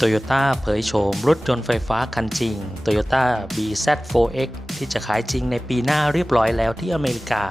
Toyota เผยโฉมรถยนต์ไฟฟ้าคันจริง Toyota BZ4X ที่จะขายจริงในปีหน้าเรียบร้อยแล้วที่อเมริกา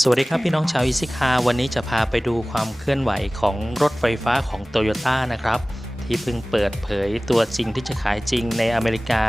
สวัสดีครับพี่น้องชาวอีซิคาวันนี้จะพาไปดูความเคลื่อนไหวของรถไฟฟ้าของ Toyota นะครับ ที่เพิ่งเปิดเผยตัวจริงที่จะขายจริงในอเมริกา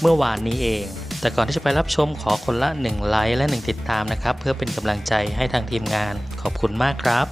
เมื่อวานนี้เอง แต่ก่อนที่จะไปรับชมขอคนละ 1 ไลค์และ 1 ติดตามนะครับ เพื่อเป็นกำลังใจให้ทางทีมงานขอบคุณมากครับ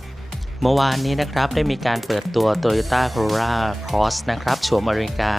เมื่อวานนี้นะครับได้มีการเปิดตัว Toyota Corolla Cross นะครับโฉมอเมริกา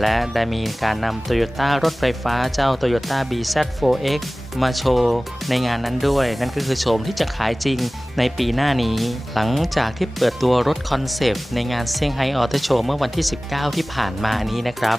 และได้มีการนำ Toyota รถไฟฟ้าเจ้า Toyota BZ4X มาโชว์ในงานนั้นด้วย นั่นก็คือโฉมที่จะขายจริงในปีหน้านี้ หลังจากที่เปิดตัวรถคอนเซปต์ในงานเซี่ยงไฮ้ออโตโชว์เมื่อวันที่ 19 ที่ผ่านมานี้นะครับ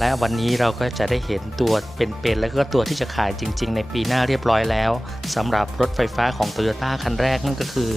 และวันนี้เราก็จะได้เห็นตัวเป็นๆแล้วก็ตัวที่จะขายจริง ๆ ในปีหน้าเรียบร้อยแล้วสำหรับรถไฟฟ้าของ Toyota คันแรกนั่นก็คือ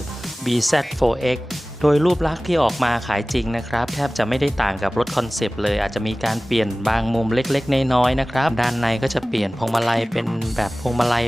BZ4X โดยรูปลักษณ์ที่ออกมาขายจริงนะครับ แทบจะไม่ได้ต่างกับรถคอนเซปต์เลย อาจจะมีการเปลี่ยนบางมุมเล็กๆ น้อยๆนะครับ ด้านในก็จะเปลี่ยนพวงมาลัยเป็นแบบพวงมาลัย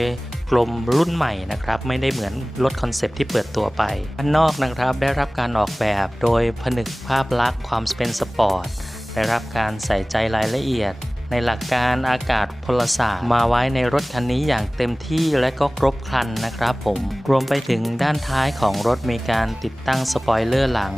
กลมรุ่นใหม่นะครับ ไม่ได้เหมือนรถคอนเซปต์ที่เปิดตัวไปด้านนอกนะครับได้รับการออกแบบโดยผนึกภาพลักษณ์ความเป็นสปอร์ต ได้รับการใส่ใจรายละเอียด ในหลักการอากาศพลศาสตร์มาไว้ในรถคันนี้อย่างเต็มที่และก็ครบครันนะครับผม รวมไปถึงด้านท้ายของรถมีการติดตั้งสปอยเลอร์หลัง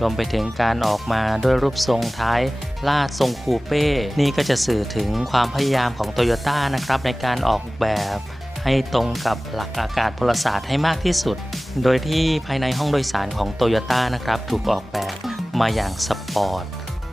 รวมไปถึงการออกมาด้วยรูปทรงท้ายลาดทรงคูเป้ นี่ก็จะสื่อถึงความพยายามของโตโยต้านะครับในการออกแบบให้ตรงกับหลักอากาศพลศาสตร์ให้มากที่สุด โดยที่ภายในห้องโดยสารของโตโยต้านะครับถูกออกแบบมาอย่างสปอร์ต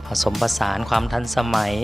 ผสมผสานความทันสมัย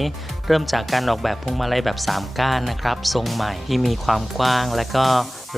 เริ่มจากการออกแบบพวงมาลัยแบบ 3 ก้านนะครับ ทรงใหม่ที่มีความกว้าง และก็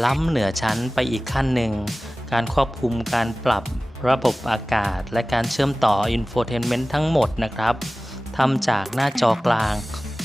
ล้ำเหนือชั้นไปอีกขั้นหนึ่ง การควบคุมการปรับระบบอากาศ และการเชื่อมต่ออินโฟเทนเมนต์ทั้งหมดนะครับทำจากหน้าจอกลาง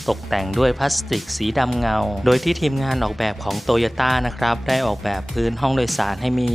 ตกแต่งด้วยพลาสติกสีดำเงา โดยที่ทีมงานออกแบบของโตโยต้านะครับ ได้ออกแบบพื้นห้องโดยสารให้มี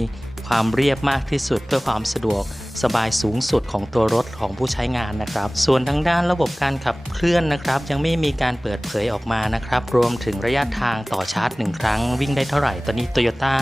ความเรียบมากที่สุดเพื่อความสะดวก สบายสูงสุดของตัวรถของผู้ใช้งานนะครับ ส่วนทางด้านระบบการขับเคลื่อนนะครับ ยังไม่มีการเปิดเผยออกมานะครับ รวมถึงระยะทางต่อชาร์จ 1 ครั้ง วิ่งได้เท่าไหร่ ตอนนี้โตโยต้า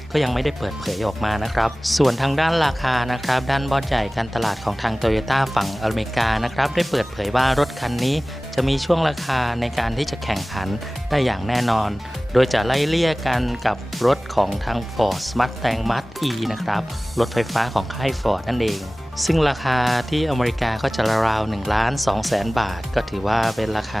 ก็ยังไม่ได้เปิดเผยออกมานะครับ ส่วนทางด้านราคานะครับ ด้านบอสใหญ่การตลาดของทางโตโยต้าฝั่งอเมริกานะครับ ได้เปิดเผยว่ารถคันนี้จะมีช่วงราคาในการที่จะแข่งขันได้อย่างแน่นอน โดยจะไล่เลี่ยกันกับรถ ของทาง Ford Mustang Mach-E นะครับ รถไฟฟ้าของค่าย Ford นั่นเอง ซึ่งราคาที่อเมริกาก็จะราวๆ1ล้าน2แสนบาท ก็ถือว่าเป็นราคา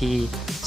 ที่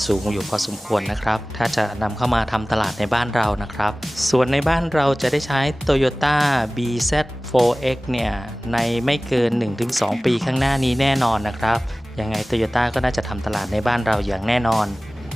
สูงอยู่พอสมควรนะครับ ถ้าจะนำเข้ามาทำตลาดในบ้านเรานะครับ ส่วนในบ้านเราจะได้ใช้ Toyota BZ4X เนี่ยในไม่เกิน 1-2 ปีข้างหน้านี้แน่นอนนะครับ ยังไงโตโยต้าก็น่าจะทำตลาดในบ้านเราอย่างแน่นอน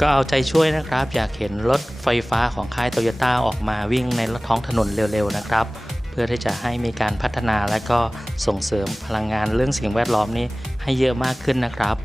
ก็เอาใจช่วยนะครับ อยากเห็นรถไฟฟ้าของค่ายโตโยต้าออกมาวิ่งในท้องถนนเร็วๆนะครับ เพื่อที่จะให้มีการพัฒนาและก็ส่งเสริมพลังงานเรื่องสิ่งแวดล้อมนี้ให้เยอะมากขึ้นนะครับ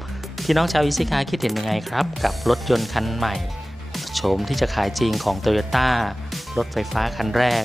พี่น้องชาวอิซิคาคิดเห็นยังไงครับ กับรถยนต์คันใหม่โฉมที่จะขายจริงของ Toyota รถไฟฟ้าคันแรก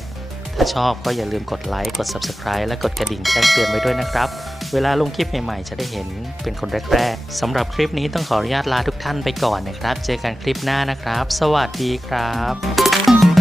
ถ้าชอบก็อย่าลืมกดไลค์กด Subscribe และกดกระดิ่งแจ้งเตือนไว้ด้วยนะครับ เวลาลงคลิปใหม่ๆ จะได้เห็นเป็นคนแรกๆสำหรับคลิปนี้ต้องขออนุญาตลาทุกท่านไปก่อนนะครับ เจอกันคลิปหน้านะครับ สวัสดีครับ